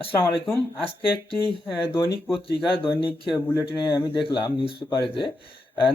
আসসালামু আলাইকুম। আজকে একটি দৈনিক পত্রিকা, দৈনিক বুলেটিনে আমি দেখলাম নিউজ পেপারে যে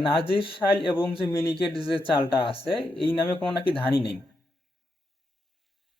নাজির শাইল এবং যে মিনিকেট যে চালটা আছে, এই নামে কোনো নাকি ধানই নেই।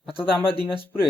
অর্থাৎ আমরা দিনাজপুরে,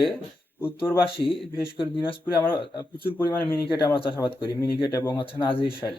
উত্তরবাসী, বিশেষ করে দিনাজপুরে আমরা প্রচুর পরিমাণে মিনিকেট আমরা চাষাবাদ করি, মিনিকেট এবং হচ্ছে নাজির শাইল।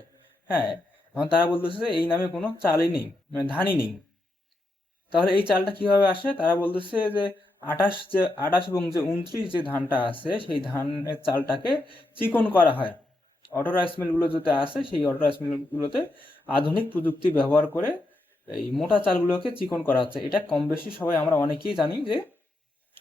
হ্যাঁ এখন তারা বলতেছে যে এই নামে কোনো চালই নেই মানে ধানই নেই। তাহলে এই চালটা কীভাবে আসে? তারা বলতেছে যে আঠাশ যে, আঠাশ এবং যে উনত্রিশ যে ধানটা আছে, সেই ধানের চালটাকে চিকন করা হয়। অটো রাইস মিলগুলো যাতে আছে সেই অটো রাইস মিলগুলোতে আধুনিক প্রযুক্তি ব্যবহার করে এই মোটা চালগুলোকে চিকন করা হচ্ছে। এটা কম বেশি সবাই, আমরা অনেকেই জানি যে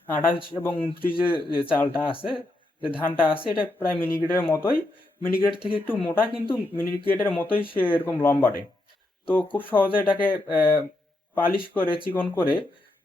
আঠাশ এবং উনত্রিশ যে চালটা আছে, যে ধানটা আছে, এটা প্রায় মিনিকেটের মতোই। মিনিকেট থেকে একটু মোটা, কিন্তু মিনিকেটের মতোই সে এরকম লম্বাটে তো খুব সহজে এটাকে পালিশ করে, চিকন করে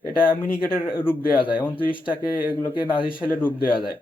এটা মিনিকেটের রূপ দেওয়া যায়। উনত্রিশটাকে এগুলোকে নাজির রূপ দেওয়া যায়।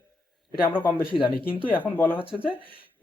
এটা আমরা কম বেশি জানি। কিন্তু এখন বলা হচ্ছে যে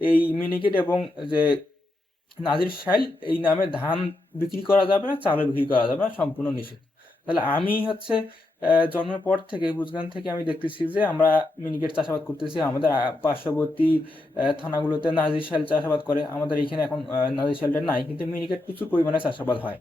এই মিনিকেট এবং যে নাজির শাইল এই নামে ধান বিক্রি করা যাবে না, চালও বিক্রি করা যাবে না, সম্পূর্ণ নিষেধ তাহলে আমি হচ্ছে জন্মের পর থেকে বুঝগান থেকে আমি দেখতেছি যে আমরা মিনিকেট চাষাবাদ করতেছি। আমাদের পার্শ্ববর্তী থানাগুলোতে নাজির শাইল চাষাবাদ করে। আমাদের এখানে এখন নাজির শাইলটা নাই। কিন্তু মিনিকেট প্রচুর পরিমাণে চাষাবাদ হয়।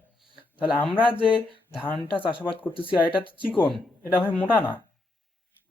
তাহলে আমরা যে ধানটা চাষাবাদ করতেছি, আর এটা তো চিকন, এটা ভাই মোটা না।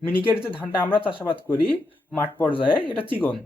মিনিকেট যে ধানটা আমরা চাষাবাদ করি মাঠ পর্যায়ে, এটা চিকন।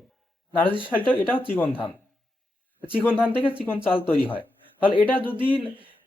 নার্জি শালটা এটাও চিকন ধান। চিকন ধান থেকে চিকন চাল তৈরি হয়। তাহলে এটা যদি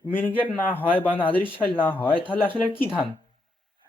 মিনিকেট না হয় বা নাজির শাল না হয়, তাহলে আসলে কি ধান?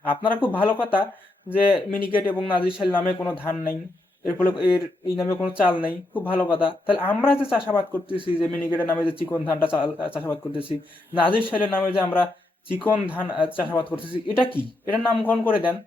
আপনারা খুব ভালো কথা যে মিনিকেট এবং নাজির শাল নামে কোনো ধান নেই। এর ফলে এর, এই নামে কোনো চাল নেই। খুব ভালো কথা। তাহলে আমরা যে চাষাবাদ করতেছি, যে মিনিকেটের নামে যে চিকন ধানটা চাল চাষাবাদ করতেছি, নাজির শালের নামে যে আমরা চিকন ধান চাষাবাদ করতেছি, এটা কি? এটার নামকরণ করে দেন।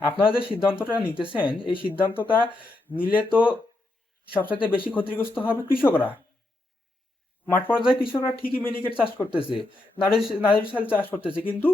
আপনারা যে সিদ্ধান্তটা নিতেছেন, এই সিদ্ধান্তটা নিলে তো সবচাইতে বেশি ক্ষতিগ্রস্ত হবে কৃষকরা। মাঠ পর্যায়ে কৃষকরা ঠিকই মিনিকেট চাষ করতেছে নারিশ নারিশ চাষ করতেছে, কিন্তু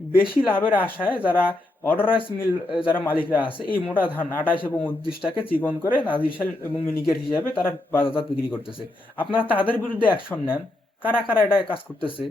বেশি লাভের আশায় যারা অর্ডারাইস মিল যারা মালিকরা আছে, এই মোটা ধান আঠাশ এবং উনত্রিশটাকে চিকন করে নাজির শাল এবং মিনিকেট হিসাবে তারা বাজারজাত বিক্রি করতেছে। আপনারা তাদের বিরুদ্ধে অ্যাকশন নেন। কারা কারা এটা কাজ করতেছে,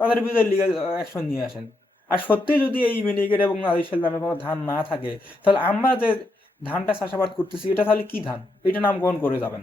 তাদের বিরুদ্ধে লিগাল অ্যাকশন নিয়ে আসেন। আর সত্যি যদি এই মিনিকেট এবং নাজির শাল নামে কোনো ধান না থাকে, তাহলে আমরা যে ধানটা চাষাবাদ করতেছি, এটা তাহলে কি ধান? এটা নামকরণ করে যাবেন।